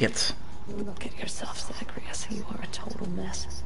It. Look at yourself, Zagreus. You are a total mess.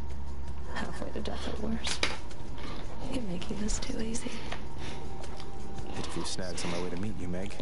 Halfway to death or worse. You're making this too easy. Hit a few snags on my way to meet you, Meg.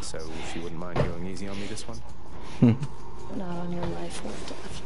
So if you wouldn't mind going easy on me this one. Not on your life or death.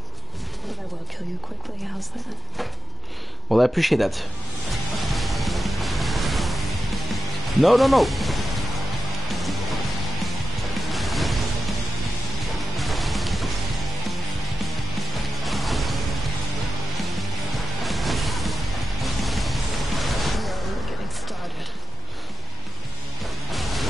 But I will kill you quickly. How's that? Well, I appreciate that. No, no, no.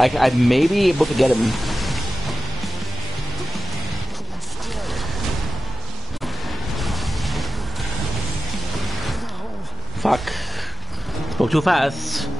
I, I may be able to get him. Fuck. Spoke too fast.